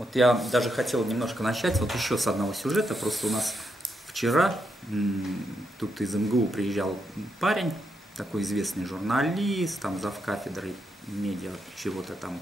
Вот я даже хотел немножко начать вот еще с одного сюжета. Просто у нас вчера тут из МГУ приезжал парень, такой известный журналист, там зав кафедрой медиа чего-то там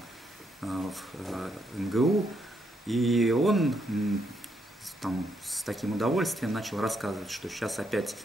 э, в э, МГУ. И он там с таким удовольствием начал рассказывать, что сейчас опять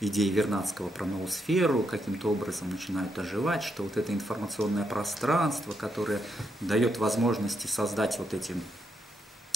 идеи Вернадского про ноосферу каким-то образом начинают оживать, что вот это информационное пространство, которое дает возможности создать вот эти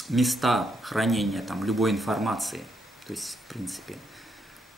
места хранения там, любой информации, то есть, в принципе,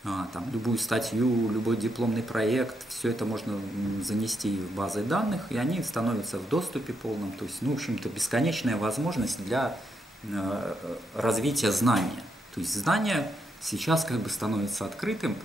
а, там, любую статью, любой дипломный проект, все это можно занести в базы данных, и они становятся в доступе полном. То есть, ну, в общем-то, бесконечная возможность для э, развития знания. То есть знание сейчас как бы становится открытым,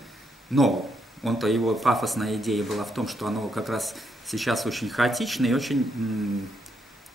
но он-то его пафосная идея была в том, что оно как раз сейчас очень хаотично и очень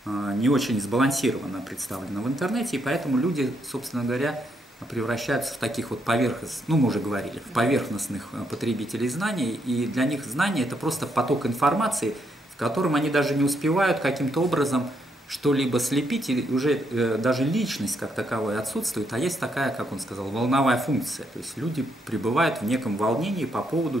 а, не очень сбалансированно представлено в интернете, и поэтому люди, собственно говоря, превращаются в таких вот поверхностных, ну мы уже говорили, в поверхностных а, потребителей знаний, и для них знание это просто поток информации, в котором они даже не успевают каким-то образом что-либо слепить, и уже э, даже личность как таковая отсутствует, а есть такая, как он сказал, волновая функция. То есть люди пребывают в неком волнении по поводу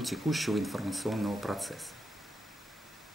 текущего информационного процесса.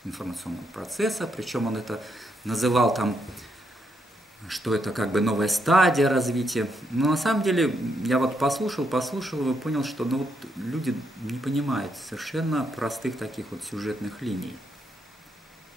Информационного процесса, причем он это называл там, что это как бы новая стадия развития. Но на самом деле я вот послушал, послушал и понял, что ну, вот люди не понимают совершенно простых таких вот сюжетных линий.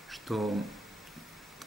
Что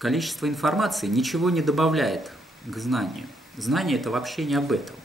количество информации ничего не добавляет к знанию. Знание это вообще не об этом.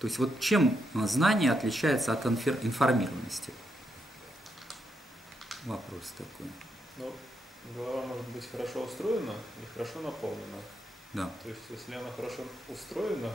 То есть вот чем знание отличается от информированности? Вопрос такой. Ну, голова может быть хорошо устроена и хорошо наполнена. Да. То есть если она хорошо устроена,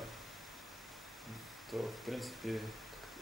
то в принципе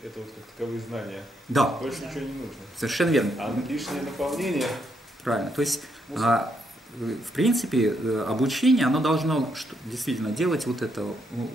это вот как таковые знания. Да. Больше ничего не нужно. Совершенно верно. А лишнее наполнение Правильно. То есть, а, в принципе, э, обучение, оно должно действительно делать вот это,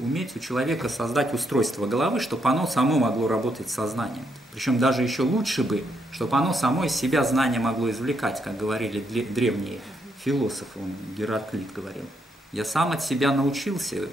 уметь у человека создать устройство головы, чтобы оно само могло работать с сознанием. Причем даже еще лучше бы, чтобы оно само из себя знания могло извлекать, как говорили древние философы, он Гераклит говорил. Я сам от себя научился, э,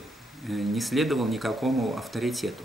не следовал никакому авторитету.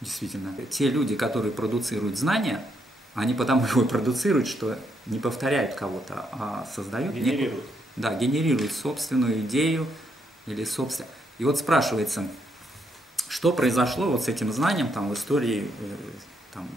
Действительно, те люди, которые продуцируют знания, они потому его продуцируют, что не повторяют кого-то, а создают генерируют. Некую, да, генерируют собственную идею или собственно. И вот спрашивается, что произошло вот с этим знанием там в истории э, там,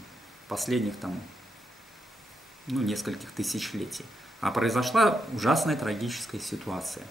последних там ну нескольких тысячелетий. А произошла ужасная трагическая ситуация.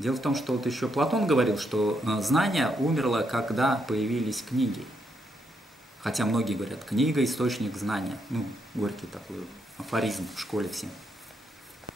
Дело в том, что вот еще Платон говорил, что э, знание умерло, когда появились книги. Хотя многие говорят, книга – источник знания. Ну, горький такой афоризм в школе всем.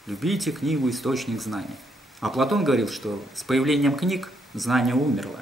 Любите книгу – источник знания. А Платон говорил, что с появлением книг знание умерло.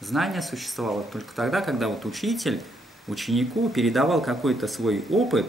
Знание существовало только тогда, когда вот учитель ученику передавал какой-то свой опыт,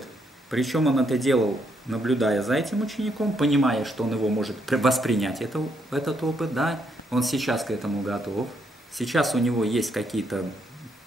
причем он это делал, наблюдая за этим учеником, понимая, что он его может воспринять, это, этот опыт, да, он сейчас к этому готов, сейчас у него есть какие-то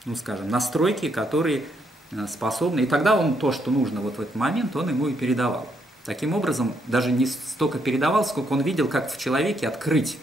ну скажем, настройки, которые э, способны. И тогда он то, что нужно вот в этот момент, он ему и передавал. Таким образом, даже не столько передавал, сколько он видел, как в человеке открыть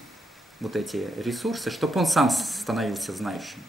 вот эти ресурсы, чтобы он сам становился знающим.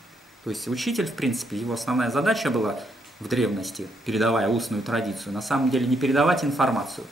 То есть учитель, в принципе, его основная задача была в древности, передавая устную традицию, на самом деле не передавать информацию,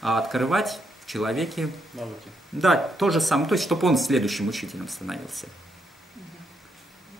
а открывать в человеке... Навыки. Да, то же самое, то есть, чтобы он следующим учителем становился.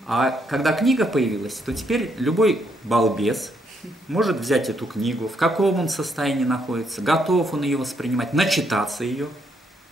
А когда книга появилась, то теперь любой балбес может взять эту книгу, в каком он состоянии находится, готов он ее воспринимать, начитаться ее,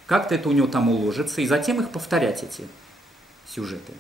как-то это у него там уложится, и затем их повторять, эти сюжеты.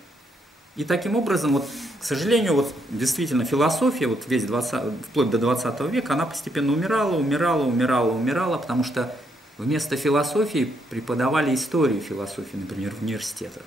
И таким образом, вот, к сожалению, вот действительно философия, вот весь 20, вплоть до 20 века, она постепенно умирала, умирала, умирала, умирала, потому что вместо философии преподавали историю философии, например, в университетах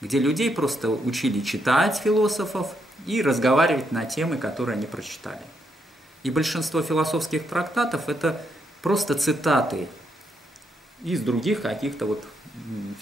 где людей просто учили читать философов и разговаривать на темы, которые они прочитали. И большинство философских трактатов это просто цитаты из других каких-то вот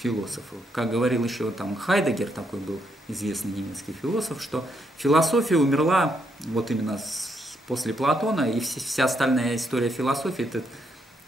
философов. Как говорил еще там Хайдегер, такой был известный немецкий философ, что философия умерла вот именно после Платона, и вся остальная история философии это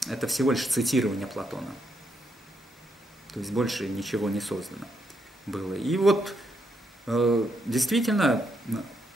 это всего лишь цитирование Платона. То есть больше ничего не создано было. И вот э, действительно,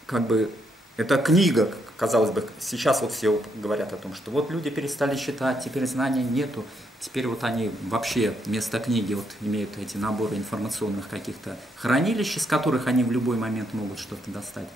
как бы, эта книга, казалось бы, сейчас вот все говорят о том, что вот люди перестали читать, теперь знания нету, теперь вот они вообще вместо книги вот имеют эти наборы информационных каких-то хранилищ, из которых они в любой момент могут что-то достать.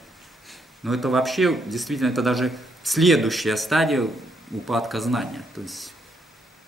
Но это вообще, действительно, это даже следующая стадия упадка знания. То есть,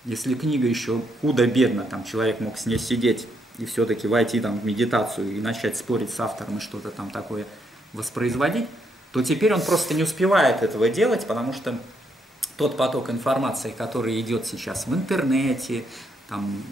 если книга еще худо-бедно, там человек мог с ней сидеть и все-таки войти там в медитацию и начать спорить с автором и что-то там такое воспроизводить, то теперь он просто не успевает этого делать, потому что тот поток информации, который идет сейчас в интернете, там,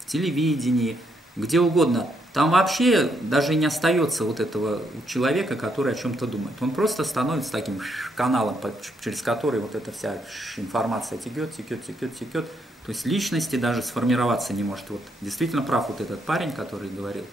в телевидении, где угодно, там вообще даже не остается вот этого человека, который о чем-то думает. Он просто становится таким каналом, через который вот эта вся информация текет, текет, текет, текет. То есть личности даже сформироваться не может. Вот действительно прав вот этот парень, который говорил,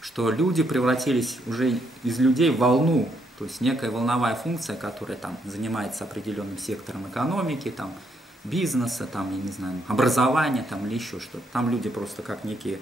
что люди превратились уже из людей в волну, то есть некая волновая функция, которая там занимается определенным сектором экономики, там, бизнеса, там, я не знаю, образования там, или еще что-то. Там люди просто как некие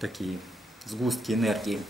такие сгустки энергии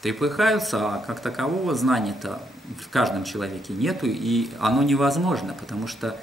трепыхаются, а как такового знания-то в каждом человеке нету, и оно невозможно, потому что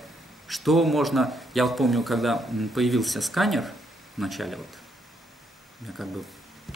что можно... Я вот помню, когда появился сканер в начале, вот, я как бы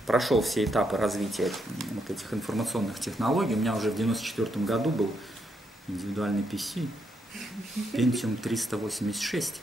прошел все этапы развития вот этих информационных технологий. У меня уже в 94 году был индивидуальный PC, Pentium 386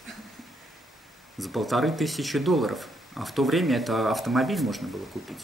за полторы тысячи долларов. А в то время это автомобиль можно было купить.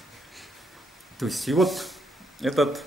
То есть и вот этот,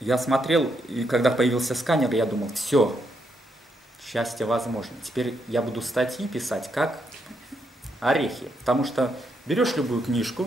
я смотрел, и когда появился сканер, я думал, все, счастье возможно. Теперь я буду статьи писать как орехи. Потому что берешь любую книжку,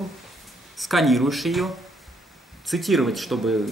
сканируешь ее, цитировать, чтобы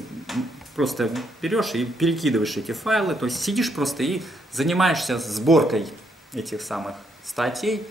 просто берешь и перекидываешь эти файлы, то есть сидишь просто и занимаешься сборкой этих самых статей,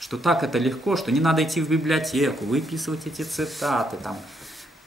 что так это легко, что не надо идти в библиотеку, выписывать эти цитаты, там,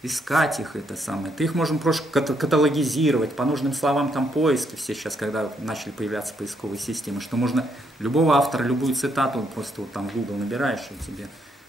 искать их, это самое. Ты их можем просто каталогизировать по нужным словам там поиски, все сейчас, когда начали появляться поисковые системы, что можно любого автора, любую цитату просто вот там в Google набираешь и тебе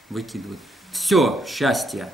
выкидывают. Все, счастье.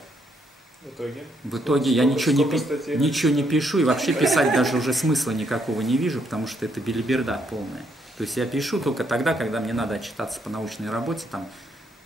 В итоге? В итоге я ничего не, пи- ничего не пишу и вообще писать даже уже смысла никакого не вижу, потому что это билиберда полная. То есть я пишу только тогда, когда мне надо отчитаться по научной работе, там,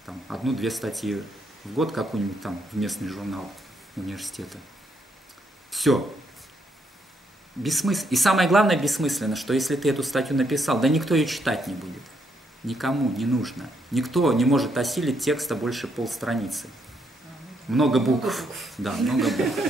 там одну-две статьи в год какую-нибудь там в местный журнал университета. Все. Бессмысленно. И самое главное бессмысленно, что если ты эту статью написал, да никто ее читать не будет никому не нужно. Никто не может осилить текста больше полстраницы. Много букв. Да, много букв.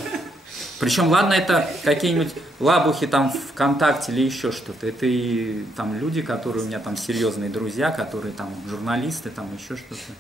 Причем, ладно, это какие-нибудь лабухи там ВКонтакте или еще что-то. Это и там люди, которые у меня там серьезные друзья, которые там журналисты, там еще что-то.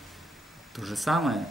То же самое.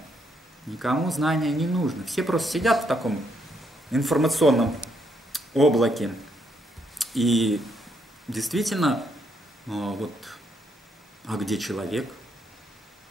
Никому знания не нужно. Все просто сидят в таком информационном облаке. И действительно, а, вот а где человек?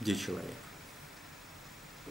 Где человек?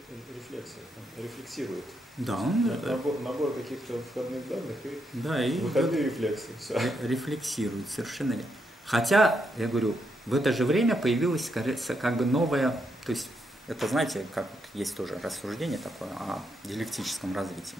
Рефлексия, рефлексирует. Да, он набор, набор каких-то входных данных и, да, и выходные рефлексы. Все. Рефлексирует, совершенно верно. Хотя, я говорю, в это же время появилась как бы новая, то есть это, знаете, как есть тоже рассуждение такое о диалектическом развитии.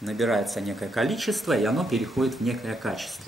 Набирается некое количество, и оно переходит в некое качество.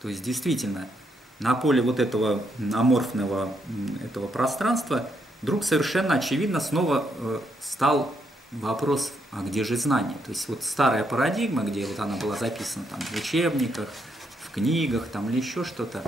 То есть действительно, на поле вот этого аморфного этого пространства вдруг совершенно очевидно снова э, стал вопрос, а где же знание? То есть вот старая парадигма, где вот она была записана там в учебниках, в книгах там или еще что-то,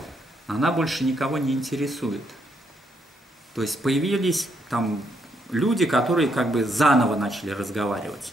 она больше никого не интересует. То есть появились там люди, которые как бы заново начали разговаривать.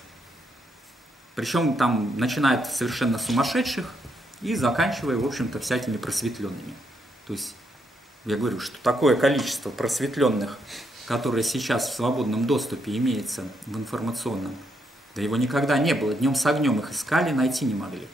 Причем там начинают совершенно сумасшедших и заканчивая, в общем-то, всякими просветленными. То есть я говорю, что такое количество просветленных, которое сейчас в свободном доступе имеется в информационном, да его никогда не было. Днем с огнем их искали, найти не могли.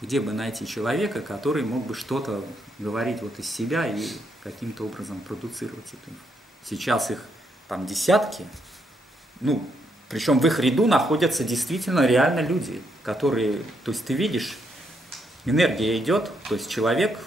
Где бы найти человека, который мог бы что-то говорить вот из себя и каким-то образом продуцировать это. Сейчас их там десятки, ну, причем в их ряду находятся действительно реально люди, которые, то есть ты видишь, энергия идет, то есть человек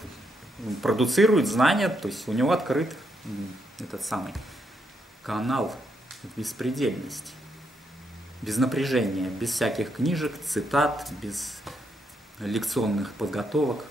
продуцирует знания, то есть у него открыт этот самый канал беспредельность. Без напряжения, без всяких книжек, цитат, без лекционных подготовок,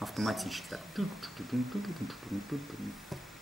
автоматически. Так.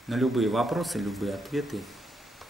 На любые вопросы, любые ответы,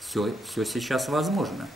все, все сейчас возможно.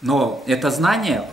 Но это знание,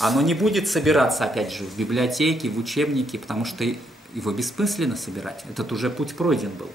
оно не будет собираться, опять же, в библиотеке, в учебнике, потому что его бессмысленно собирать. Этот уже путь пройден был.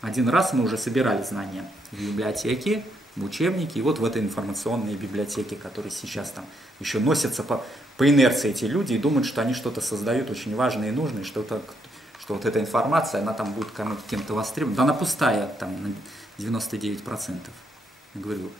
Один раз мы уже собирали знания в библиотеке, в учебнике, и вот в этой информационной библиотеке, которые сейчас там еще носятся по, по инерции эти люди и думают, что они что-то создают очень важное и нужное, что, -то, что вот эта информация, она там будет кем-то востребована. Да она пустая там на 99%. Я говорю,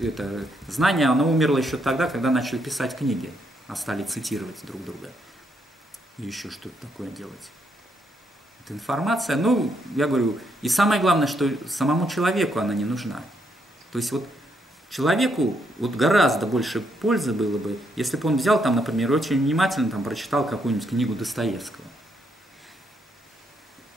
это знание, оно умерло еще тогда, когда начали писать книги, а стали цитировать друг друга. И еще что-то такое делать. Это информация, ну, я говорю, и самое главное, что самому человеку она не нужна. То есть вот человеку вот гораздо больше пользы было бы, если бы он взял там, например, очень внимательно там прочитал какую-нибудь книгу Достоевского.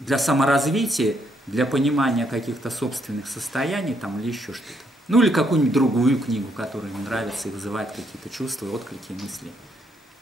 Для саморазвития, для понимания каких-то собственных состояний там или еще что-то. Ну или какую-нибудь другую книгу, которая ему нравится и вызывает какие-то чувства, отклики, мысли.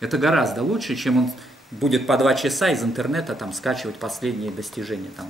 Это гораздо лучше, чем он будет по два часа из интернета там скачивать последние достижения там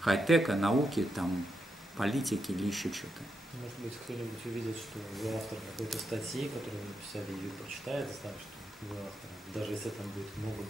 хай-тека, науки, там политики или еще что-то. Может быть, кто-нибудь увидит, что вы автор какой-то статьи, которую вы написали, и прочитает, знает, что вы автор, даже если там будет много.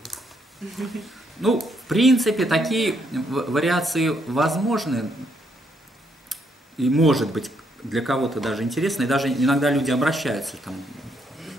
Ну, в принципе, такие вариации возможны, и может быть для кого-то даже интересно, и даже иногда люди обращаются там.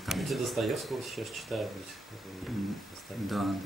там. Эти Достоевского сейчас читают. Да.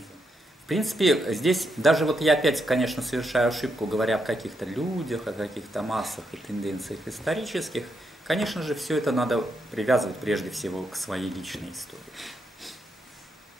В принципе, здесь даже вот я опять, конечно, совершаю ошибку, говоря о каких-то людях, о каких-то массах и тенденциях исторических. Конечно же, все это надо привязывать прежде всего к своей личной истории.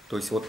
То есть вот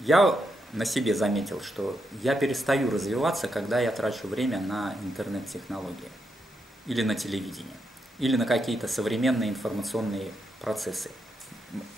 я на себе заметил, что я перестаю развиваться, когда я трачу время на интернет-технологии или на телевидение, или на какие-то современные информационные процессы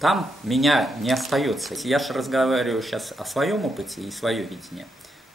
там меня не остается. Я же разговариваю сейчас о своем опыте и свое видение.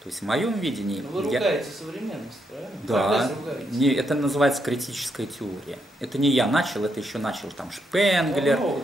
То есть в моем видении... Но вы ругаете я... современность, правильно? Да, не, это называется критическая теория. Это не я начал, это еще начал там Шпенглер. Ну,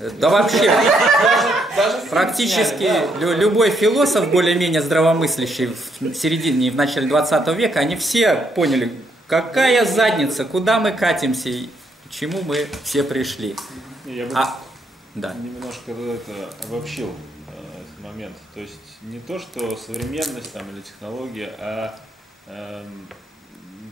э, да вообще, практически любой философ, более-менее здравомыслящий в середине и в начале 20 века, они все поняли, какая задница, куда мы катимся и к чему мы все пришли. Я бы а, да. немножко это обобщил момент. То есть не то, что современность там, или технология, а э,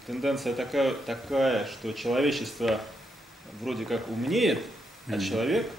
тенденция такая, такая, что человечество вроде как умнеет, а mm-hmm. человек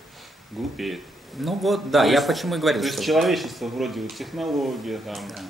глупеет. Ну вот, да, то я есть, почему и говорил. То есть что... человечество вроде вот технология, там, да.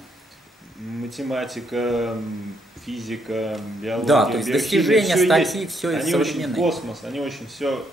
математика, физика, биология, Да, то есть достижения, все статьи, есть. все современные. очень космос, они очень все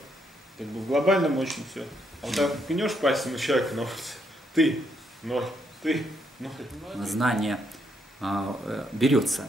как бы в глобальном очень все. А вот так гнешь пальцем на человека, ну, ты, ноль, ты, ноль. Знание а, э, берется.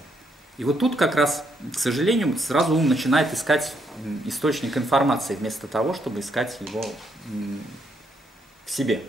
И вот тут как раз, к сожалению, сразу ум начинает искать источник информации, вместо того, чтобы искать его в себе.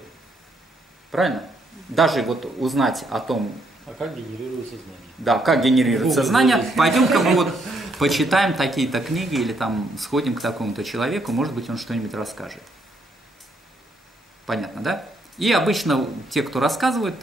Правильно? Даже вот узнать о том... А как генерируется знание? Да, как генерируется знание. Пойдем-ка мы вот почитаем такие-то книги или там сходим к такому-то человеку, может быть, он что-нибудь расскажет. Понятно, да? И обычно те, кто рассказывают,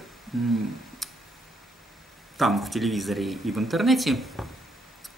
там в телевизоре и в интернете,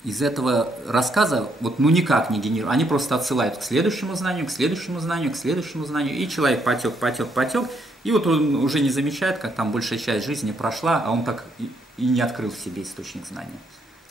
из этого рассказа вот ну никак не генерируют. Они просто отсылают к следующему знанию, к следующему знанию, к следующему знанию, и человек потек, потек, потек, и вот он уже не замечает, как там большая часть жизни прошла, а он так и, и не открыл в себе источник знания.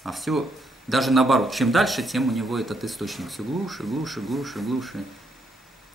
А все даже наоборот, чем дальше, тем у него этот источник все глуше, глуше, глуше, глуше.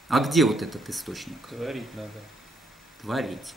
А где вот этот источник? Творить надо. Творить.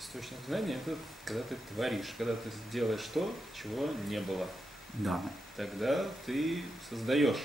Источник знания это когда ты творишь, когда ты делаешь то, чего не было. Да. Тогда ты создаешь.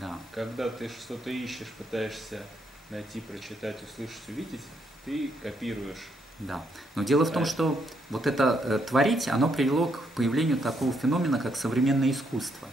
Да. Когда ты что-то ищешь, пытаешься найти, прочитать, услышать, увидеть, ты копируешь да. Но дело в том, что вот это э, творить, оно привело к появлению такого феномена, как современное искусство.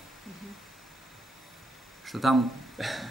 Что там,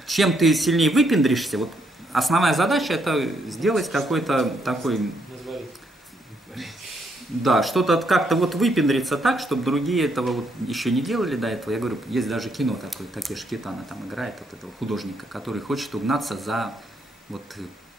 чем ты сильнее выпендришься, вот основная задача это сделать какой-то такой... Да, что-то как-то вот выпендриться так, чтобы другие этого вот еще не делали до этого. Я говорю, есть даже кино такое, Такеши Китана там играет от этого художника, который хочет угнаться за вот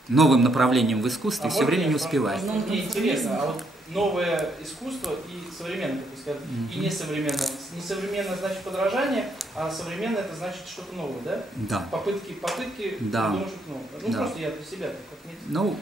новым направлением в искусстве, а все время не успевает. Мне интересно, а вот новое искусство и современное, как вы сказали, mm-hmm. и несовременное. Несовременное значит подражание, а современное это значит что-то новое, да? Да. Попытки, попытки да. думать что-то новое. Ну, да. просто я для себя так отметил. Ну,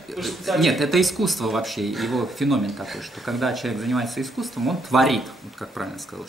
нет, это искусство вообще, его феномен такой, что когда человек занимается искусством, он творит, вот как правильно сказал.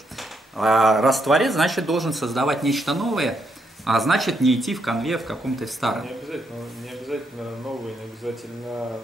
А раз творит, значит должен создавать нечто новое, а значит не идти в конве в каком-то старом. Не обязательно, не обязательно новое, не обязательно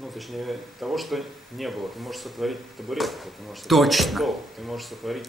ну, точнее, того, что не было. Ты можешь сотворить табурет, ты можешь сотворить Точно. стол, ты можешь сотворить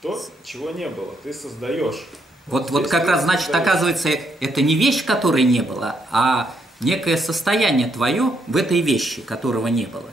то, чего не было. Ты создаешь. Вот, вот, вот как раз, значит, создаешь. оказывается, это не вещь, которой не было, а некое состояние твое в этой вещи, которого не было.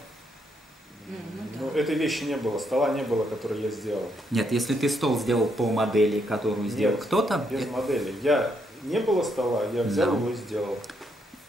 Этой вещи не было, стола не было, который я сделал. Нет, если ты стол сделал по модели, которую сделал кто-то. Без это... модели. Я не было стола, я взял да. его и сделал.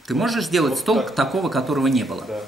Ты можешь сделать вот стол так. такого, которого не было. Да.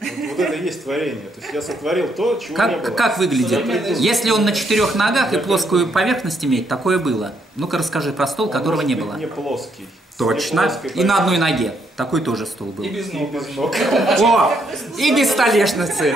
Вот, вот это и есть творение. То есть я сотворил то, чего как, не было. Как выглядит? Если он на четырех ногах и плоскую поверхность имеет, такое было. Ну-ка расскажи про стол, он которого не было. не плоский. Точно. И на одной ноге. Такой тоже стол был. И без ног. И без ног. О! И без столешницы.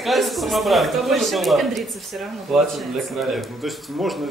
Скажется самобранка. Больше выпендриться все равно. Платят для короля. Ну, то есть можно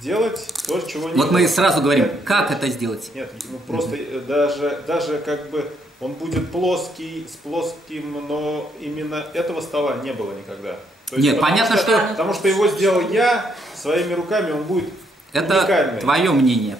сделать то, чего не Вот мы сразу говорим, как это сделать? Нет, ну просто mm-hmm. даже, даже как бы он будет плоский, с плоским, но именно этого стола не было никогда. То есть, Нет, понятно, что, что... Потому что его сделал я, своими руками он будет Это уникальный. твое мнение.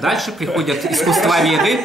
Дальше приходят искусствоведы.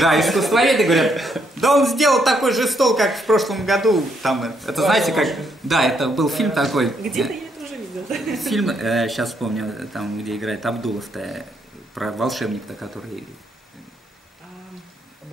Да, искусствоведы говорят, да он сделал такой же стол, как в прошлом году. Там, это знаете, как... Да, это был фильм такой. Где-то я это уже видел. Фильм, э, сейчас помню, там, где играет Абдулов-то, про волшебника, который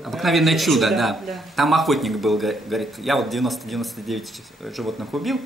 Обыкновенное чудо, да. да. Там охотник был, говорит, я вот 90-99 животных убил.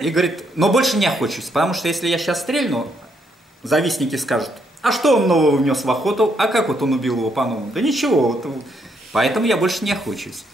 И говорит, но больше не охочусь, потому что если я сейчас стрельну, завистники скажут, а что он нового внес в охоту, а как вот он убил его по-новому? Да ничего, вот, поэтому я больше не охочусь.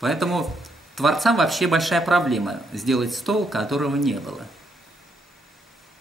Поэтому творцам вообще большая проблема сделать стол, которого не было.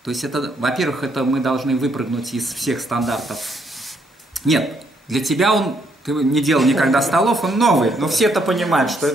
То есть это, во-первых, это мы должны выпрыгнуть из всех стандартов. Нет, для тебя он ты не делал никогда столов, он новый, но все это понимают, что...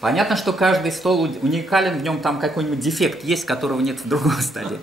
Понятно, что каждый стол уникален, в нем там какой-нибудь дефект есть, которого нет в другом столе.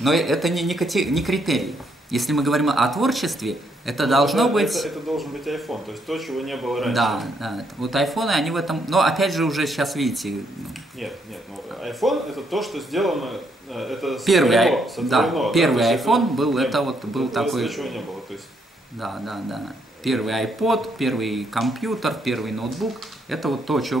Но это не, не, не критерий. Если мы говорим о творчестве, это ну, должно это, быть... Это, это должен быть iPhone, то есть то, чего не было раньше. Да, да. Вот iPhone, они в этом... Но опять же уже сейчас видите... Ну. Нет, нет, ну, iPhone это то, что сделано... Э, это первый, сотворено, сотворено, да, первый да, iPhone это, был, это вот был это такой... чего не было, то есть... Да, да, да. Первый iPod, первый компьютер, первый ноутбук. Это вот то, чего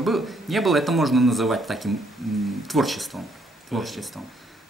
был, не было, это можно называть таким м, творчеством. Творчеством.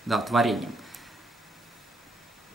Да, творением.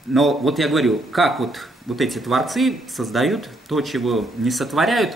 Но вот я говорю, как вот, вот эти творцы создают то, чего не сотворяют,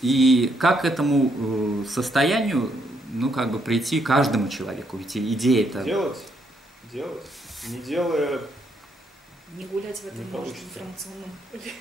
и как к этому э, состоянию, ну, как бы прийти каждому человеку, ведь идея это... Делать, делать, не делая... Не гулять в этом информационном поле.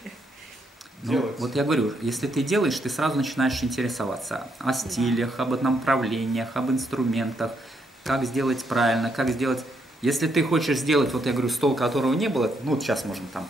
Ну, вот я говорю, если ты делаешь, ты сразу начинаешь интересоваться о стилях, об направлениях, об инструментах, как сделать правильно, как сделать... Если ты хочешь сделать, вот я говорю, стол, которого не было, ну, вот сейчас можем там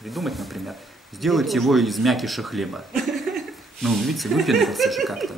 придумать, например, сделать его из мякиша хлеба. Ну, видите, выпендрился же как-то.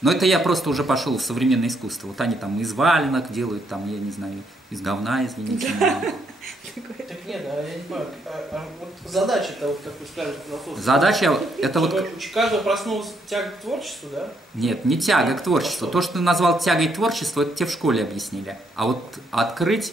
Но это я просто уже пошел в современное искусство. Вот они там из валенок делают, там, я не знаю, из говна, извините. Так нет, а я не понимаю, а, а вот задача-то, вот как вы сказали, Задача, это вот... У каждого проснулась тяга к творчеству, да? Нет, не тяга к творчеству. То, что ты назвал тягой к творчеству, это тебе в школе объяснили. А вот открыть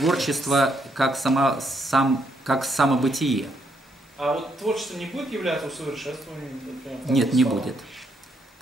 творчество как, само, сам, как самобытие. А вот творчество не будет являться усовершенствованием? Нет, не будет.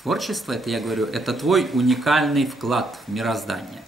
Творчество, это я говорю, это твой уникальный вклад в мироздание.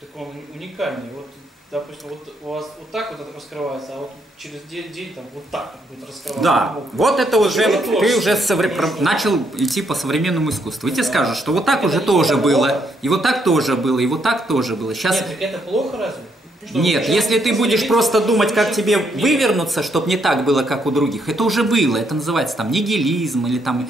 Так он уникальный. Вот, допустим, вот у вас вот так вот это раскрывается, а вот через день, день там вот так будет раскрываться. Да, вот это уже, это ты уже совре... начал идти по современному искусству. И да. тебе скажут, что вот так это уже тоже плохо. было, и вот так тоже было, и вот так тоже было. Сейчас... Нет, так это плохо разве? Что Нет, если ты будешь просто думать, как тебе вывернуться, чтобы не так было, как у других, это уже было. Это называется там нигилизм или там...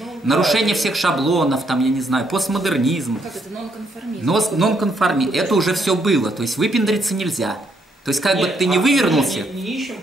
Ну, нарушение всех шаблонов, там, я не знаю, постмодернизм. Как это, нонконформизм? Но, нонконформизм, это уже все было, то есть выпендриться нельзя. То есть как Нет, бы ты не а вывернулся, Мы не, не ищем,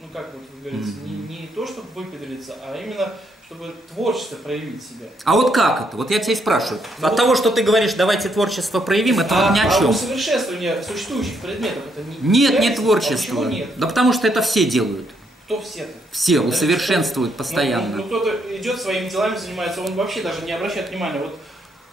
ну как вот вы говорите, не, не то, чтобы выпендриться, а именно, чтобы творчество проявить себя. а вот как это? Вот я тебя и спрашиваю. Ну От вот- того, что ты говоришь, давайте творчество проявим, это вот ни о а чем. усовершенствование существующих предметов это не Нет, не? А творчество. почему нет? Да потому что это все делают. Кто все-то? Все Да, усовершенствуют Ну, постоянно. Ну, ну, кто-то идет своими делами, занимается, он вообще даже не обращает внимания. Вот,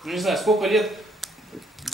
ну не знаю, сколько лет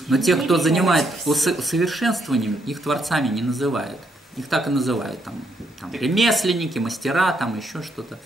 Но тех, кто Не занимается понимаете. усо- усовершенствованием, их творцами не называют. Их так и называют. Там, там ремесленники, мастера, там еще что-то.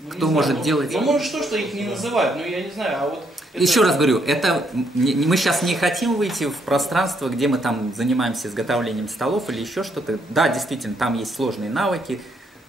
Ну, Кто может знаю, ну, делать? Ну, может, что, что их не называют, но я не знаю, а вот... это- Еще раз говорю, это мы сейчас не хотим выйти в пространство, где мы там занимаемся изготовлением столов или еще что-то. Да, действительно, там есть сложные навыки.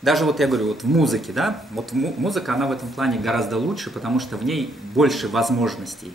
Даже вот я говорю, вот в музыке, да, вот му- музыка, она в этом плане гораздо лучше, потому что в ней больше возможностей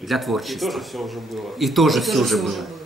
для И творчества. тоже все уже было. И тоже И все тоже уже всё было. было.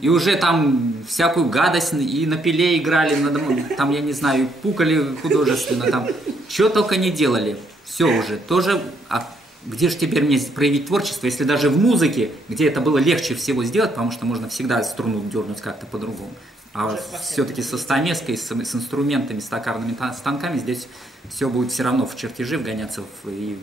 И уже там всякую гадость и на пиле играли, на там, я не знаю, пукали художественно, там, что только не делали. Все уже, тоже, а где же теперь мне проявить творчество, если даже в музыке, где это было легче всего сделать, потому что можно всегда струну дернуть как-то по-другому. А все-таки со стамеской, с, с инструментами, с токарными та- станками здесь все будет все равно в чертежи вгоняться в, и в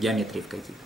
геометрии в какие-то.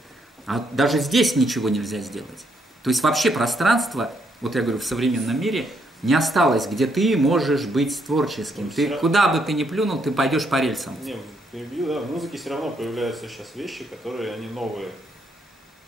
А даже здесь ничего нельзя сделать. То есть вообще пространство, вот я говорю, в современном мире не осталось, где ты можешь быть творческим. Ну, Ты всё- куда бы ты ни плюнул, ты пойдешь по рельсам. Не, перебью, да, в музыке все равно появляются сейчас вещи, которые они новые.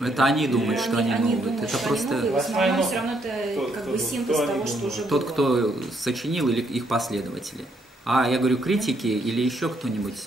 Это они думают, что они, новые. думают, это что они просто новые, в основном все равно это Кто- как кто бы синтез Кто они того, что думают? уже тот, было. кто сочинил или их последователи. А я говорю, критики или еще кто-нибудь.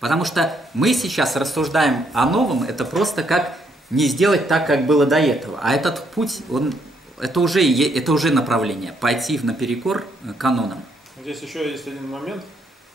Потому что мы сейчас рассуждаем о новом, это просто как не сделать так, как было до этого. А этот путь, он, это, уже, это уже направление, пойти наперекор э, канонам. Здесь еще есть один момент,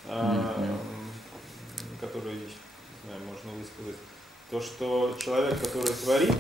м, который не знаю, можно высказать. То, что человек, который творит,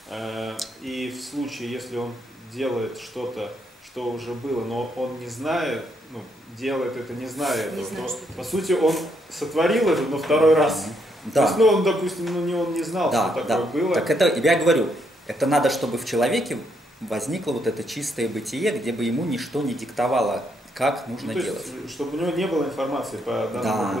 э, и в случае, если он делает что-то, что уже было, но он не знает, ну, делает это не зная Не этого, то, по сути, он сотворил это, но второй раз. То есть, ну, он, допустим, ну, не, он не знал, Да, что да. такое было. Так это, я говорю, это надо, чтобы в человеке возникло вот это чистое бытие, где бы ему ничто не диктовало, как Ну, нужно то есть, делать. чтобы у него не было информации по данному Да,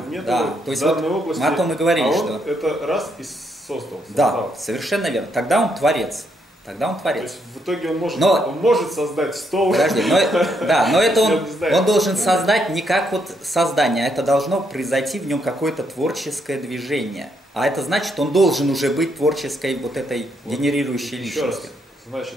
предмету, да. То есть в данной вот области, мы о том и говорили, а он что- это раз и создал. Да, создал. совершенно верно. Тогда он творец. Тогда он То творец. есть в итоге он может, Но- он может создать стол. Подожди, но, да, но это он, он должен создать не как вот создание, а это должно произойти в нем какое-то творческое движение. А это значит, он должен уже быть творческой вот этой Вот. генерирующей Еще раз, личностью. значит,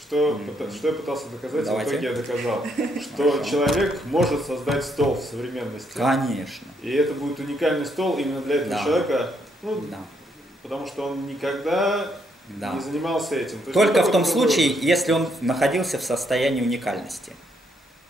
что, что я пытался доказать, Давайте. в итоге я доказал, что человек может создать стол в современности. Конечно. И это будет уникальный стол именно для этого Да. человека, ну, Да, потому что он никогда да. не занимался этим. То Только в том случае, другой если он находился в состоянии уникальности.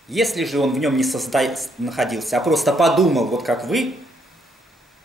Если же он в нем не состо- находился, а просто подумал, вот как вы,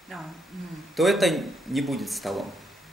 А, м. то это не будет столом.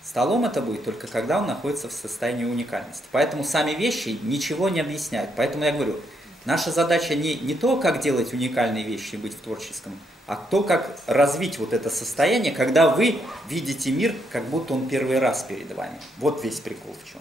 Столом это будет только когда он находится в состоянии уникальности. Поэтому сами вещи ничего не объясняют. Поэтому я говорю, наша задача не, не то, как делать уникальные вещи и быть в творческом, а то, как развить вот это состояние, когда вы видите мир, как будто он первый раз перед вами. Вот весь прикол в чем.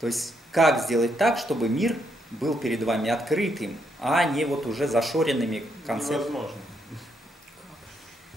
То есть, как сделать так, чтобы мир был перед вами открытым, а не вот уже зашоренными концепциями. невозможно.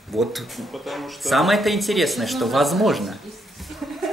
Вот Потому что самое-то интересное, что возможно.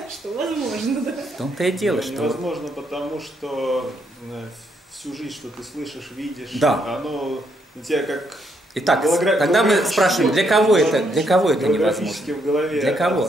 Что возможно, да. В том-то и дело, что... невозможно, потому что э, всю жизнь, что ты слышишь, видишь, Да. оно на тебя как Итак, гологра- тогда мы спрашиваем, для кого это, для кого это невозможно? в голове Для кого?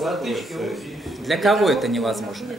Для кого это кто невозможно?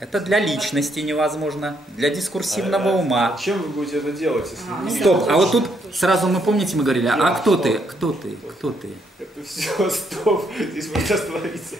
Это для личности невозможно, для дискурсивного А, ума. а Чем вы будете это делать, если А, не- ну Стоп, а вот тут сразу мы помните, мы говорили, а кто ты, кто ты, кто ты, Это все, стоп, здесь можно остановиться.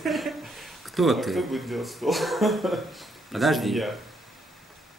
кто А кто ты? будет делать стол? Подожди. Не.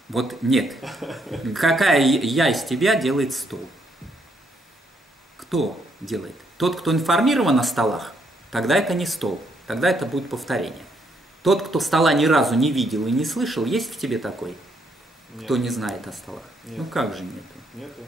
Вот нет. Какая я из тебя делает стол? Кто делает? Тот, кто информирован о столах, тогда это не стол, тогда это будет повторение. Тот, кто стола ни разу не видел и не слышал, есть в тебе такой, Нет. кто не знает о столах? Нет. Ну как же нету? Нету.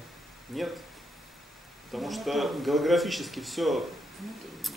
Нет. Потому Ну, что голографически все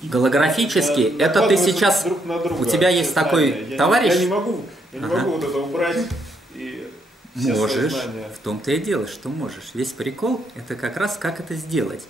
Голографически, это ты сейчас, друг на друга, у тебя есть такой я товарищ? Не, я не могу, я не ага. могу вот это убрать и Можешь, в том-то и дело, что можешь. Весь прикол, это как раз как это сделать.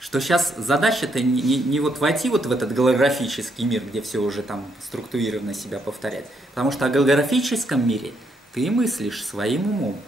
Что сейчас задача-то не, не, не вот войти вот в этот голографический мир, где все уже там структурированно себя повторять. Потому что о голографическом мире ты мыслишь своим умом.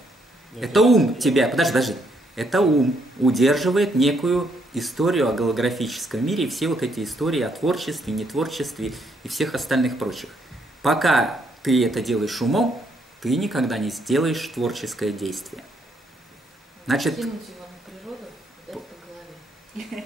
Нет, это ум тебя, подожди, подожди, это ум удерживает некую историю о голографическом мире и все вот эти истории о творчестве, нетворчестве и всех остальных прочих. Пока ты это делаешь умом, ты никогда не сделаешь творческое действие. Значит,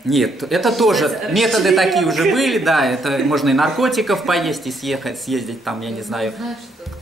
нет, это тоже методы такие уже были, да, это можно и наркотиков поесть, и съехать, съездить там, я не знаю,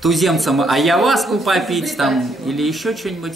туземцам аяваску попить там или еще что-нибудь.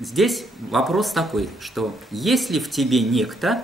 Здесь вопрос такой, что если в тебе некто,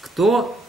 кто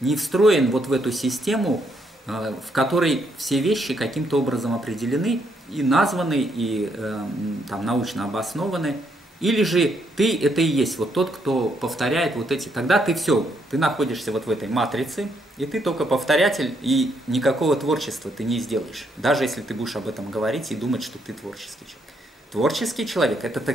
не встроен вот в эту систему, э, в которой все вещи каким-то образом определены и названы, и э, там научно обоснованы, или же ты это и есть вот тот, кто повторяет вот эти, тогда ты все, ты находишься вот в этой матрице, и ты только повторятель, и никакого творчества ты не сделаешь, даже если ты будешь об этом говорить и думать, что ты творческий человек. Творческий человек – это ты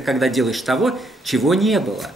когда делаешь того, чего не было.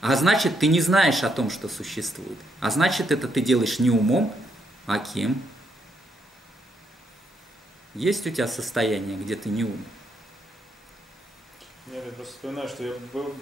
А значит, ты не знаешь о том, что существует. А значит, это ты делаешь не умом, а кем? Есть у тебя состояние, где ты не ум? Нет, я просто вспоминаю, что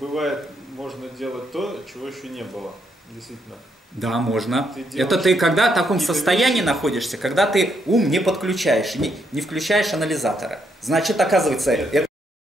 бывает, можно делать то, чего еще не было. Действительно. Да, можно. Ты это ты когда в таком состоянии вещи? находишься, когда ты ум не подключаешь, не, не включаешь анализатора. Значит, оказывается, Нет. это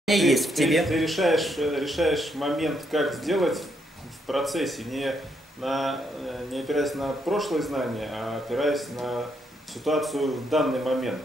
ты, есть в тебе. Ты, решаешь, э, решаешь момент, как сделать в процессе, не, на, э, не опираясь на прошлые знания, а опираясь на ситуацию в данный момент.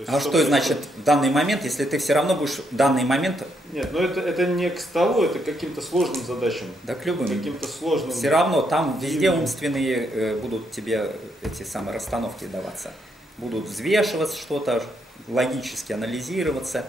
Есть, а что, значит в данный момент, если ты все равно будешь в данный момент? Нет, но это, это не к столу, это к каким-то сложным задачам. Да к любым. Каким-то сложным. Все равно там везде умственные э, будут тебе эти самые расстановки даваться. Будут взвешиваться что-то, логически анализироваться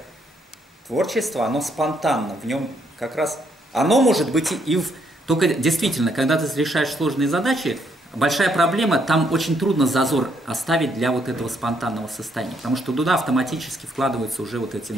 творчество, оно спонтанно, в нем как раз, оно может быть и в... Только действительно, когда ты решаешь сложные задачи, большая проблема, там очень трудно зазор оставить для вот этого спонтанного состояния, потому что туда автоматически вкладываются уже вот эти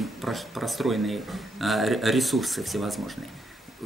простроенные э, ресурсы всевозможные.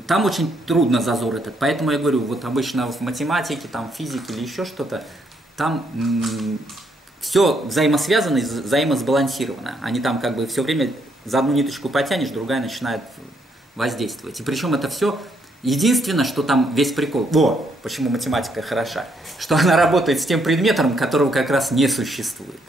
Там очень трудно зазор этот, поэтому я говорю, вот обычно в математике, там физике или еще что-то, там все взаимосвязано и взаимосбалансировано. Они там как бы все время за одну ниточку потянешь, другая начинает воздействовать. И причем это все Единственное, что там весь прикол, во, почему математика хороша, что она работает с тем предметом, которого как раз не существует.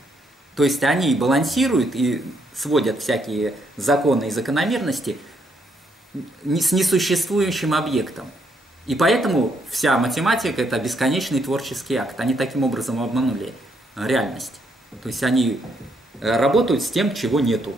То есть они балансируют и сводят всякие законы и закономерности с несуществующим объектом. И поэтому вся математика – это бесконечный творческий акт. Они таким образом обманули реальность. То есть они э, работают с тем, чего нету.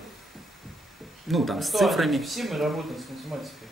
Ну, там, а с цифрами. Все мы работаем с математикой.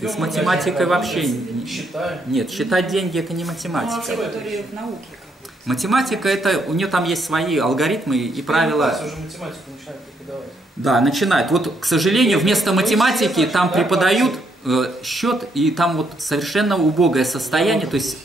Ты с математикой вообще не считаем. Нет, считать деньги это не математика. Ну, а в науке. Математика это у нее там есть свои алгоритмы и правила. Уже математику начинают преподавать. Да, начинают. Вот, к сожалению, вместо математики там преподают э, счет, и там вот совершенно убогое состояние. То есть,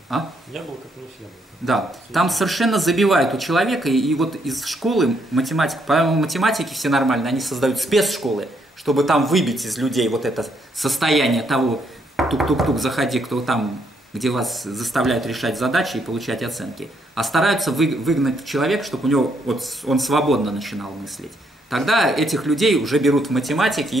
а? Яблоко плюс яблоко. Да, там совершенно забивают у человека, и, и вот из школы математика, по математике все нормально, они создают спецшколы, чтобы там выбить из людей вот это состояние того, тук-тук-тук, заходи, кто там, где вас заставляют решать задачи и получать оценки, а стараются вы, выгнать человека, чтобы у него вот он свободно начинал мыслить. Тогда этих людей уже берут в математике и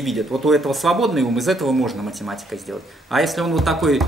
видят, вот у этого свободный ум, из этого можно математика сделать. А если он вот такой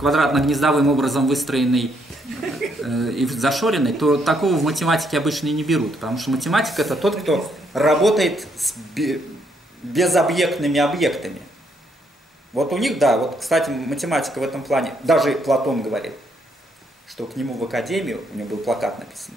квадратно-гнездовым образом выстроенный э, и зашоренный, то такого в математике обычно и не берут, потому что математика это тот, кто работает с безобъектными объектами. Вот у них, да, вот, кстати, математика в этом плане, даже Платон говорит, что к нему в академию, у него был плакат написан,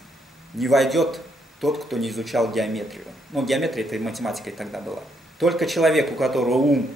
не войдет тот, кто не изучал геометрию. Ну, геометрия это и математика и тогда была. Только человек, у которого ум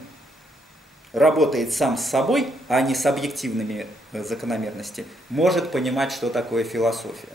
работает сам с собой, а не с объективными э, закономерностями, может понимать, что такое философия.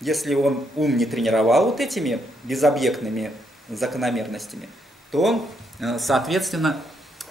Если он ум не тренировал вот этими безобъектными закономерностями, то он, э, соответственно,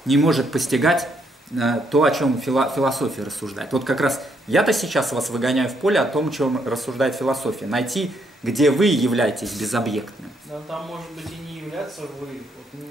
не может постигать э, то, о чем философия рассуждает. Вот как раз я-то сейчас вас выгоняю в поле о том, о чем рассуждает философия. Найти, где вы являетесь безобъектным. Да, там может быть и не являться вы. Вот,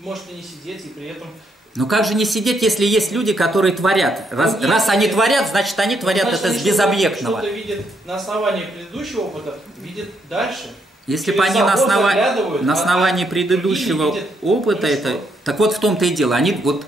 можете не сидеть и при этом ну как же не сидеть, если есть люди, которые творят? Раз, ну, раз они творят, значит они творят значит, это с безобъектного. Что-то видят на основании предыдущего опыта, видят дальше. Если бы они на, основа... на а основании предыдущего видят, опыта ну, это... Что? Так вот в том-то и дело. Они вот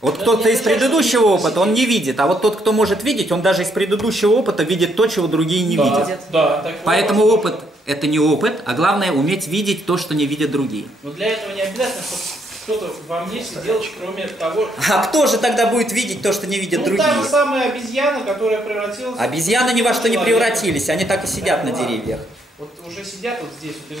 вот кто-то из предыдущего опыта, он не видит, а вот тот, кто может видеть, он даже из предыдущего опыта видит то, чего другие не да, видят. Да, Поэтому опыт – это не опыт, а главное – уметь видеть то, что не видят другие. Но для этого не обязательно, чтобы кто-то во мне сидел, кроме того... А кто же тогда будет видеть то, что не видят ну, другие? та же самая обезьяна, которая превратилась... Обезьяны ни во что не превратились, они так и сидят да, на деревьях. Вот уже сидят вот здесь, вот и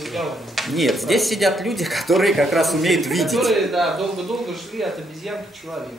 разговаривают. Нет, да. здесь сидят люди, которые как раз умеют видеть. Которые, да, долго-долго шли от обезьян к человеку.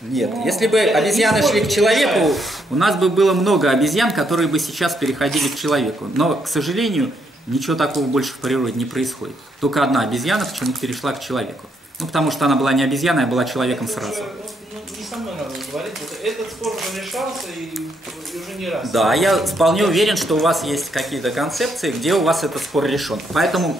Нет, Но если бы обезьяны шли к человеку, у нас бы было много обезьян, которые бы сейчас переходили к человеку. Но, к сожалению, Ничего такого больше в природе не происходит. Только одна обезьяна почему-то перешла к человеку. Ну, потому что она была не обезьяной, а была человеком это сразу. Уже, ну, не со мной надо говорить. Этот спор уже решался и, и уже не раз. Да, я вполне уверен, что у вас есть какие-то концепции, где у вас этот спор решен. Поэтому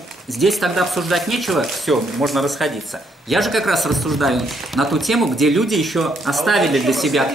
здесь тогда обсуждать нечего, все, можно расходиться. Я же как раз рассуждаю на ту тему, где люди еще оставили а вот для себя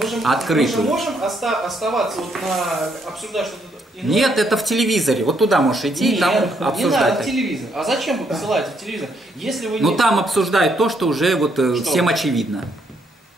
можем, открытую. Мы же можем оста оставаться вот на обсуждать что-то нет, это в телевизоре. Вот туда можешь идти Нет, и там обсуждать. Не надо в телевизор. А зачем вы посылаете в телевизор? Если вы ну, не... Ну там обсуждают то, что уже вот э, что? всем очевидно.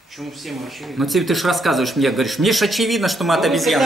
Почему всем очевидно? Ну тебе ты же рассказываешь мне, говоришь, мне же очевидно, что мы от обезьян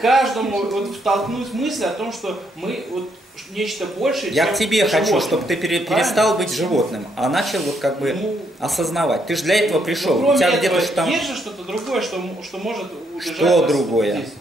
каждому вот втолкнуть мысль о том, что мы вот нечто большее, Я к тебе хочу, чтобы ты пере, перестал быть животным, а начал вот как бы ну, осознавать. Ты же для этого пришел. Ну, У тебя где-то там... есть же что-то другое, что, что может удержать Что другое? Здесь?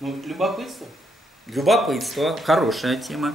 Ну, любопытство. Любопытство, хорошая тема.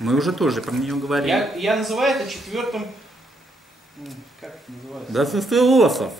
Мы уже тоже про нее говорили. Я, я называю это четвертым... Как это называется? Да ты философ.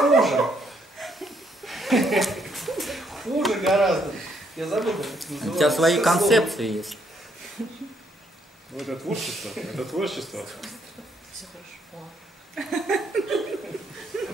Хуже. Хуже гораздо. Я забыл, как это называется. У тебя свои концепции есть. Ну, это творчество. Это творчество. Все хорошо.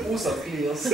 Ус отклеился.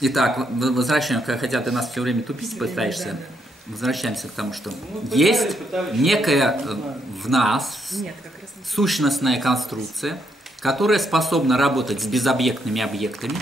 Итак, возвращаемся, хотя ты нас все время тупить пытаешься. Возвращаемся к тому, что ну, есть некая э, в нас сущностная конструкция, которая способна работать с безобъектными объектами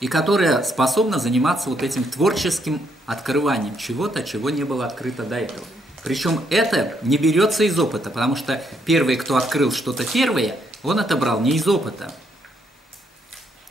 и которая способна заниматься вот этим творческим открыванием чего-то, чего не было открыто до этого. Причем это не берется из опыта, потому что первый, кто открыл что-то первое, он это брал не из опыта,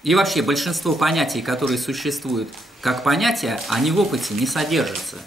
и вообще большинство понятий, которые существуют как понятия, они в опыте не содержатся.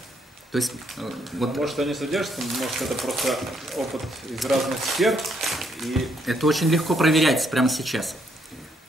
То есть, э, вот... Может, они содержатся, может, это просто опыт из разных сфер. И... Это очень легко проверять прямо сейчас.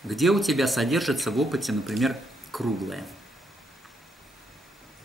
Где у тебя содержится в опыте, например, круглое?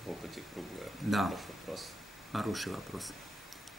В опыте круглое? Да. Хороший вопрос. Хороший вопрос.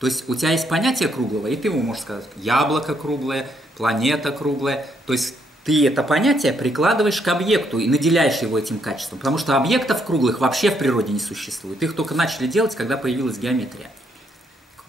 То есть у тебя есть понятие круглого, и ты ему можешь сказать, яблоко круглое, планета круглая. То есть ты это понятие прикладываешь к объекту и наделяешь его этим качеством. Потому что объектов круглых вообще в природе не существует. Их только начали делать, когда появилась геометрия.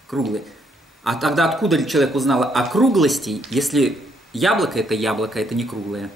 Круглые. А тогда откуда человек узнал о круглости, если яблоко это яблоко, это не круглое.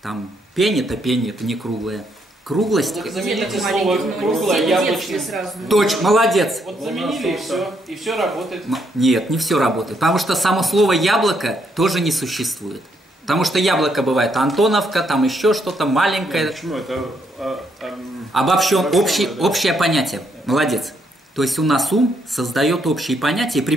Там пень это пень, это не круглое. Круглость. Вот замените слово круглое яблочное. Точно, молодец. Вот заменили и все, и все работает. Нет, не все работает. Потому что само слово яблоко тоже не существует. Потому что яблоко бывает Антоновка, там еще что-то маленькое. Нет, почему это? А, а, Обобщен, общий, да. общее понятие. Молодец. То есть у нас ум создает общие понятия и при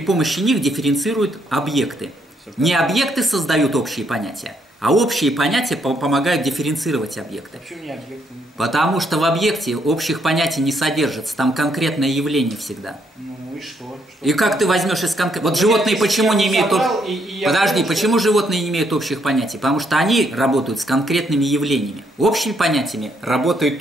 помощи них дифференцирует объекты. Не объекты создают общие понятия, а общие понятия помогают дифференцировать объекты. Почему не объекты? Потому что в объекте общих понятий не содержится, там конкретное явление всегда. Ну, что? что и как ты возьмешь из конкретного... Вот животные почему не имеют... И, и Подожди, понял, почему что... животные не имеют общих понятий? Потому что они работают с конкретными явлениями. Общими понятиями работает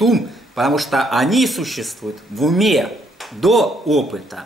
ум, потому что они существуют в уме до опыта.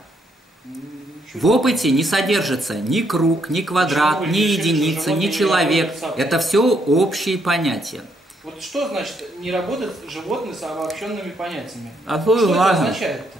В опыте не содержится ни круг, ни квадрат, ни единица, ни человек. Это все общие понятия. Вот что значит не работает животные с обобщенными понятиями? А что это означает-то?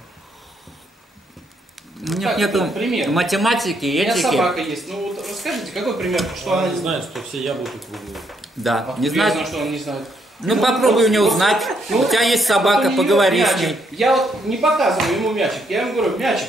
Нет, нету пример. математики, этики. У меня собака есть. Ну вот расскажите, какой пример, что она... не знает, что все яблоки круглые. Да, а не знает. Знаю, что он не знает. Ну, ну попробуй у него узнать. Ну, у тебя есть собака, поговори с ней. Я вот не показываю ему мячик, я ему говорю, мячик,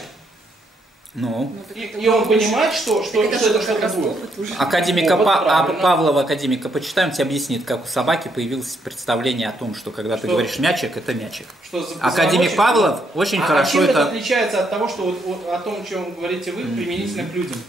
ну. И, и он понимает, что, что, это, что это что-то будет. Академика Па- а, Павлова, академика, почитаем, тебе объяснит, как у собаки появилось представление о том, что когда что? ты говоришь мячик, это мячик. Что за, Академик Павлов очень а, хорошо а чем это... это отличается от того, что вот, вот, о том, о чем говорите вы, применительно mm-hmm. к людям?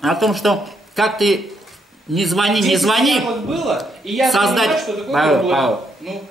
О том, что как ты не звони, не звони. Вот было, и я создать... понимаю, что такое Павел, Павел. Ну,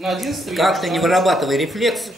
на 11 Как ты не вырабатывай рефлекс,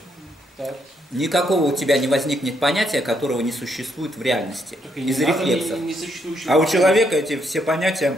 так никакого у тебя не возникнет понятия, которого не существует в реальности из рефлексов. Не, не а у человека эти все понятия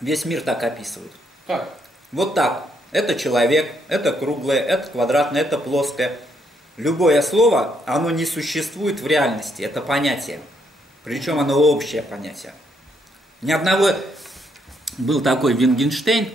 весь мир так описывают. Как? Вот так. Это человек, это круглое, это квадратное, это плоское. Любое слово, оно не существует в реальности, это понятие. Причем оно общее понятие. Ни одного был такой Вингенштейн,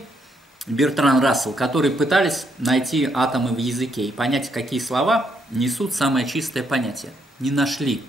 Бертран Рассел, которые пытались найти атомы в языке и понять, какие слова несут самое чистое понятие. Не нашли.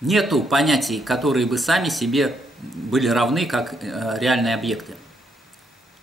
Нету понятий, которые бы сами себе были равны, как э, реальные объекты.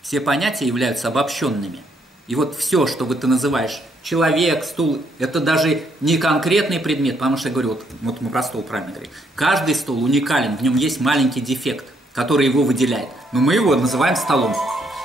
Все понятия являются обобщенными. И вот все, что вот ты называешь человек, стул, это даже не конкретный предмет, потому что я говорю, вот, вот мы про стол правильно говорим. Каждый стол уникален, в нем есть маленький дефект который его выделяет. Но мы его называем столом.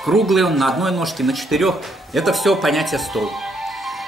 Круглый он на одной ножке, на четырех. Это все понятие стол.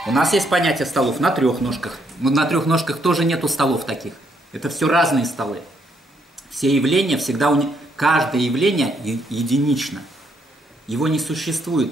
У нас есть понятие столов на трех ножках. Но на трех ножках тоже нету столов таких. Это все разные столы. Все явления всегда уни... Каждое явление единично. Его не существует.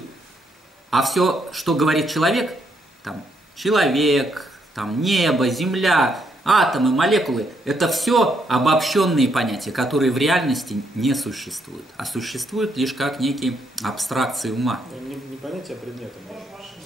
А все, что говорит человек, там человек, там небо, земля, атомы, молекулы – это все обобщенные понятия, которые в реальности не существуют, а существуют лишь как некие абстракции ума. Ну, не, не понятия, а предметы.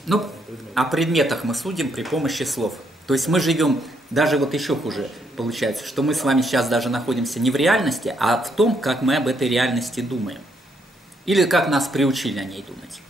Ну, о предметах мы судим при помощи слов. То есть мы живем, даже вот еще хуже получается, что мы с вами сейчас даже находимся не в реальности, а в том, как мы об этой реальности думаем. Или как нас приучили о ней думать.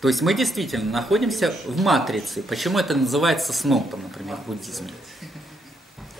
То есть мы действительно находимся в матрице. Почему это называется сном, там, например, в буддизме?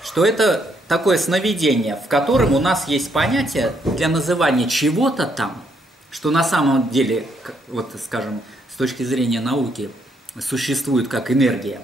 что это такое сновидение, в котором у нас есть понятие для называния чего-то там, что на самом деле, вот скажем, точки зрения науки, существует как энергия.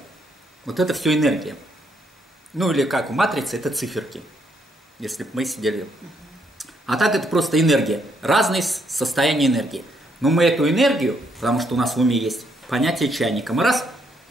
Вот это все энергия. Ну или как в матрице, это циферки, если бы мы сидели. А так это просто энергия, разные состояния энергии. Но мы эту энергию, потому что у нас в уме есть понятие чайника, мы раз,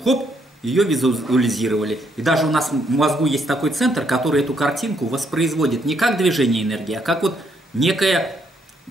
хоп, ее визуализировали. И даже у нас в мозгу есть такой центр, который эту картинку воспроизводит не как движение энергии, а как вот некое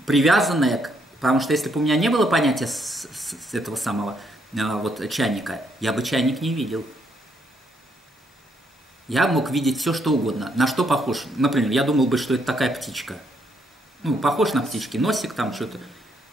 привязанное. Потому что если бы у меня не было понятия с, с этого самого а, вот чайника, я бы чайник не видел. Я мог видеть все, что угодно. На что похож? Например, я думал бы, что это такая птичка. Ну, похож на птички, носик там что-то.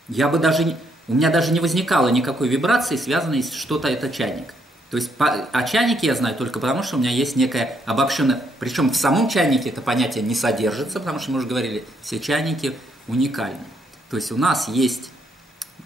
Я бы даже не... У меня даже не возникало никакой вибрации, связанной с что-то это чайник. То есть по, о чайнике я знаю только потому, что у меня есть некая обобщенная... Причем в самом чайнике это понятие не содержится, потому что мы уже говорили, все чайники уникальны. То есть у нас есть...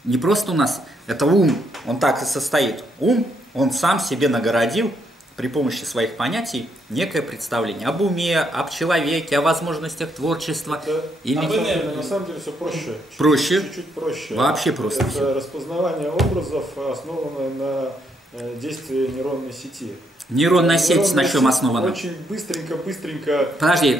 Не просто у нас, это ум, он так и состоит. Ум, он сам себе нагородил при помощи своих понятий некое представление об уме, об человеке, о возможностях творчества. Это, Иметь... об на самом деле все проще. Проще? Чуть-чуть проще. Вообще просто. Это все. распознавание образов, основанное на Э, действие нейронной сети. Нейронная сеть нейронная на чем основана? Очень быстренько, быстренько. Подожди,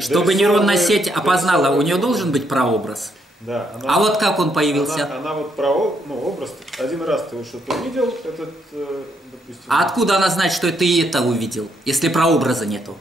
чтобы нейронная сеть опознала, у нее должен быть прообраз? Да. Она, а вот как он появился? Она, она вот про ну, образ, один раз ты что-то увидел, этот, э, допустим. А откуда она знает, что ты это увидел, если прообраза нету?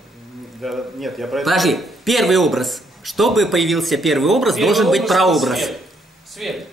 Да, нет, я про это... Подожди, первый образ. Чтобы появился первый образ, первый должен образ быть прообраз. Свет. свет.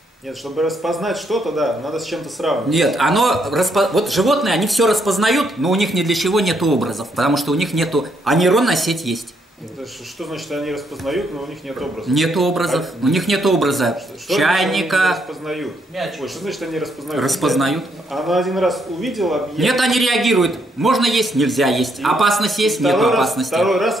Нет, чтобы распознать что-то, да, надо с чем-то сравнивать. Нет, оно распо... вот животные, они все распознают, но у них ни для чего нет образов, потому что у них нету, а нейронная сеть есть. Это что значит они распознают, но у них нет образов? Нет образов. А, у них нет образа что, Чайника. Что они распознают? Мяч. Ой, что значит они распознают? Распознают. Она один раз увидела объект. Нет, они реагируют. Можно есть, нельзя есть. И Опасность есть, нет опасности. Второй раз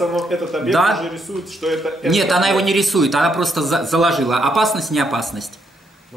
оно, этот объект да? уже рисует, что это. это нет, она его не рисует, она просто за, заложила. Опасность, не опасность.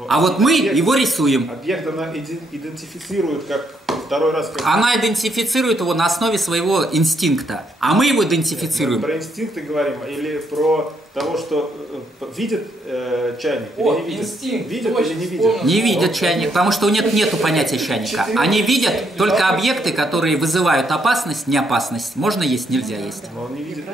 А вот мы объект, его рисуем. Объект она идентифицирует как второй раз... Как... Она идентифицирует его на основе своего инстинкта, а мы его идентифицируем. Мы про инстинкты говорим или про того, что э, видит э, чайник О, или не видит? инстинкт, видит точно, или не видит? Не видят чайник, потому что у них нету понятия чайника. Они видят только объекты, которые вызывают опасность, не опасность. Можно есть, нельзя есть. Но он не видит.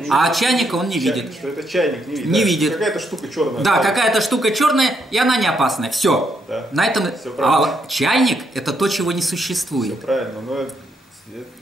не А видит. чайника он не Чай- видит. Что это чайник не видит. Не да, видит. Какая-то штука черная. Да, какая-то штука черная, и она не опасная. Все. Да. На этом. Всё правильно. А чайник это то, чего не Все существует. правильно, но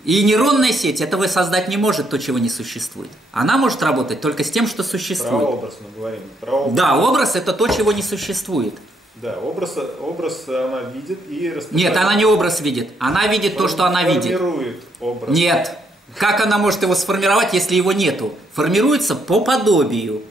И нейронная сеть этого создать не может то, чего не существует. Она может работать только с тем, что про существует. образ мы говорим. Про образ. Да, образ это то, чего не существует. Да, образ, образ она видит и. Нет, она не образ видит. Она видит то, что она видит. Формирует образ. Нет. Как она может его сформировать, если его нету? Формируется по подобию.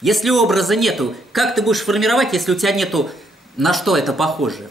Если образа нету, как ты будешь формировать, если у тебя нету, на что это похоже?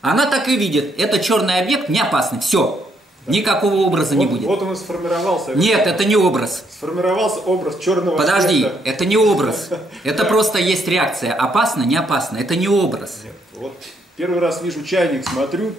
Она так и видит. Это черный объект не опасный. Все. Никакого образа не Вот- будет. Вот он и сформировался. Нет, это не образ. Сформировался образ черного Подожди, цвета. это не образ. Это просто есть реакция. Опасно, не опасно. Это не образ. Нет, вот первый раз вижу чайник, смотрю.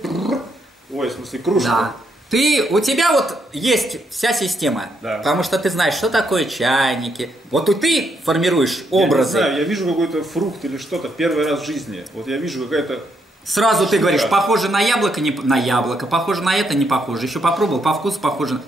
Ой, в смысле, кружка. Да. Ты, у тебя вот есть вся система, Да. потому что ты знаешь, что такое чайники. Вот и ты формируешь Я не образы. знаю, я вижу какой-то фрукт или что-то первый раз в жизни. Вот я вижу какая-то... Сразу ты говоришь, похоже на яблоко, не на яблоко, похоже на это, не похоже. Еще попробовал, по вкусу похоже.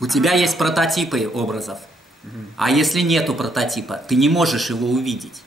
У тебя есть прототипы образов. А если нету прототипа, ты не можешь его увидеть.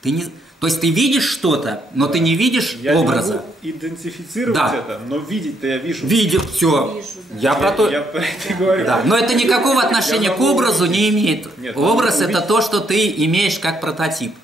Ты не... То есть ты видишь что-то, но ты не видишь Я образа. могу идентифицировать Да. это, но видеть-то я вижу. Видел, все. Вижу, да. Я про то. Я про это говорю. Да, но это никакого отношения Я к образу увидеть. не имеет. Нет, Образ это увидеть. то, что ты имеешь как прототип.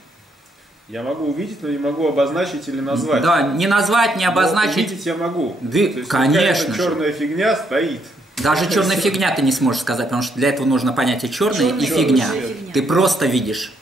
Я могу увидеть, но не могу обозначить или назвать. Да, не назвать, не Но обозначить. увидеть я могу. Да, есть конечно черная фигня стоит. Даже черная фигня ты не сможешь сказать, потому что для этого нужно понятие черный и фигня. и фигня. Ты просто видишь.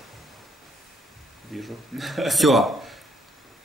Вижу. Все.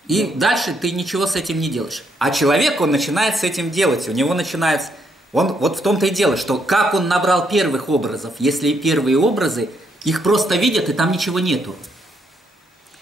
И дальше ты ничего с этим не делаешь. А человек, он начинает с этим делать. У него начинается... Он, вот в том-то и дело, что как он набрал первых образов, если первые образы, их просто видят, и там ничего нету.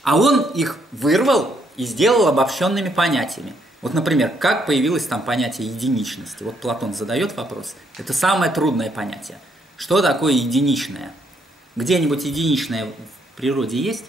А он их вырвал и сделал обобщенными понятиями. Вот, например, как появилось там понятие единичности? Вот Платон задает вопрос. Это самое трудное понятие. Что такое единичное? Где-нибудь единичное в природе есть?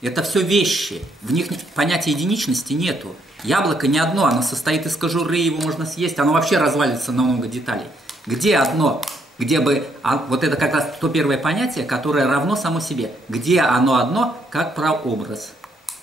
Это все вещи. В них понятия единичности нету. Яблоко не одно, оно состоит из кожуры, его можно съесть, оно вообще развалится на много деталей. Где одно? Где бы... а вот это как раз то первое понятие, которое равно само себе. Где оно одно, как прообраз?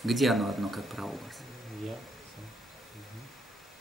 Где оно одно, как прообраз? Я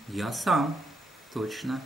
Я сам, точно.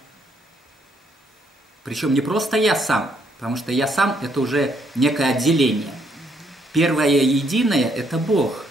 Причем не просто я сам, потому что я сам это уже некое отделение. Первое единое это Бог.